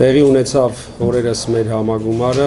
Տեղի ունեցավ օրերս մեր համագումարը,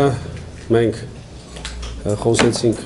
մենք խոսեցինք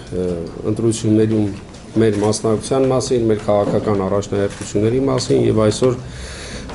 ընտրություններում մեր մասնակցության մասին, մեր քաղաքական առաջնահերթությունների մասին եւ այսօր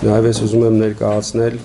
նաեւ ես ուզում եմ ներկայացնել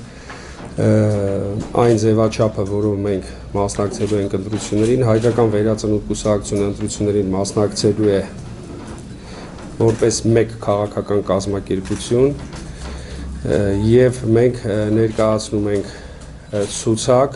այն ձևաչափը, որով մենք մասնակցելու ենք ընտրություններին, հայկական վերածնունդ կուսակցությունը ընտրություններին մասնակցելու է որպես մեկ քաղաքական կազմակերպություն եւ մենք ներկայացնում ենք ցուցակ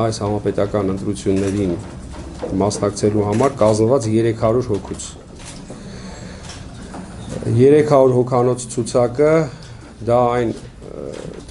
այս համապետական ընտրություններին մասնակցելու համար կազմված 300 հոգուց 300 հոգանոց ցուցակը դա այն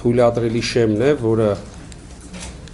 թույլատրելի շեմն է, որը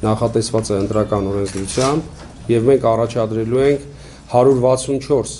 նախատեսված է ընտրական օրենսդրությամբ եւ մենք առաջադրելու ենք 164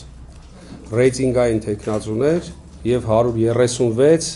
ռեյտինգային տեխնացուներ եւ 136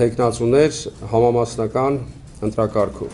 տեխնացուներ համամասնական ընտրակարգով։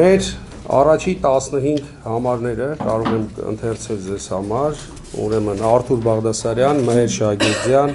Մեր առաջի 15 համարները կարող եմ ընթերցել ձեզ համար, ուրեմն Արթուր Բաղդասարյան, Մհեր Շագիրդյան,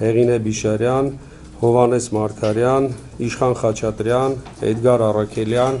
Հեղինե Բիշարյան, Հովանես Մարկարյան, Իշխան Խաչատրյան, Էդգար Արաքելյան,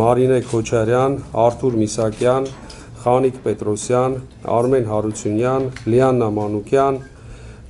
Մարինե Քոչարյան, Արթուր Միսակյան, Խանիկ Պետրոսյան, Արմեն Հարությունյան, Լիաննա Մանուկյան,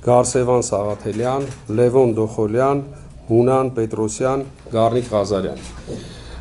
Գարսևան Սաղաթելյան, Լևոն Դոխոլյան, Հունան Պետրոսյան, Գառնիկ Ղազարյան։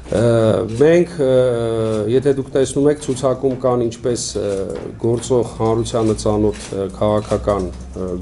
Մենք եթե դուք տեսնում եք ցուցակում կան ինչպես գործող հանրությանը ծանոթ քաղաքական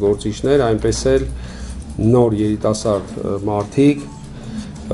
գործիչներ, այնպես էլ նոր երիտասարդ մարդիկ,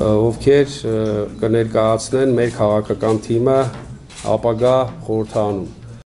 ովքեր կներկայացնեն մեր քաղաքական թիմը ապագա խորհրդանում